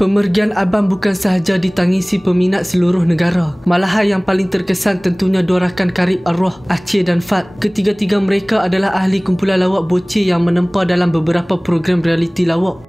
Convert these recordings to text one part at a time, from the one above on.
Pemergian Abang bukan sahaja ditangisi peminat seluruh negara. Malahan yang paling terkesan tentunya dua rakan karib arwah Aceh dan Fat. Ketiga-tiga mereka adalah ahli kumpulan lawak bocil yang menempa dalam beberapa program realiti lawak.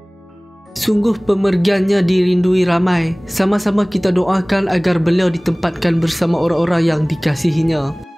Sungguh pemergiannya dirindui ramai. Sama-sama kita doakan agar beliau ditempatkan bersama orang-orang yang dikasihinya.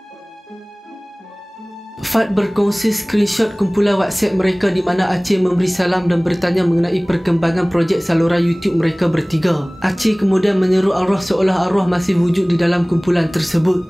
Fat berkongsi screenshot kumpulan WhatsApp mereka di mana Aceh memberi salam dan bertanya mengenai perkembangan projek saluran YouTube mereka bertiga. Aceh kemudian menyeru arwah seolah arwah masih wujud di dalam kumpulan tersebut.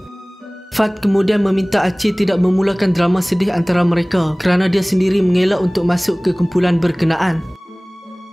Fat kemudian meminta Aceh tidak memulakan drama sedih antara mereka kerana dia sendiri mengelak untuk masuk ke kumpulan berkenaan.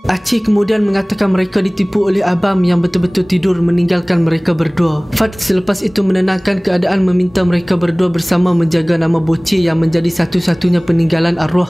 Aceh kemudian mengatakan mereka ditipu oleh Abam yang betul-betul tidur meninggalkan mereka berdua. Fat selepas itu menenangkan keadaan meminta mereka berdua bersama menjaga nama bocil yang menjadi satu-satunya peninggalan arwah.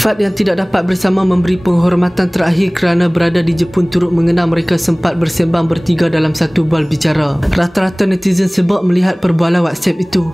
Fat yang tidak dapat bersama memberi penghormatan terakhir kerana berada di Jepun turut mengenal mereka sempat bersembang bertiga dalam satu bual bicara. Rata-rata netizen sebab melihat perbualan WhatsApp itu.